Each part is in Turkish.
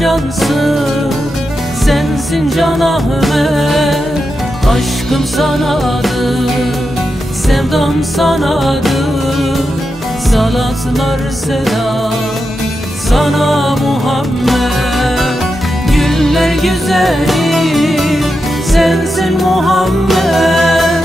cansın. Sensin Can Ahmet Aşkım sanadır Sevdam sanadır Salatlar selam Sana Muhammed. Güller güzeli Sensin Muhammed.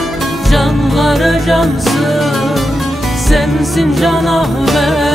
Canlara cansın Sensin Can Ahmet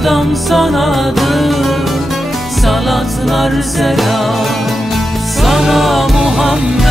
Sevdam sanadır Salatlar selam Sana Muhammed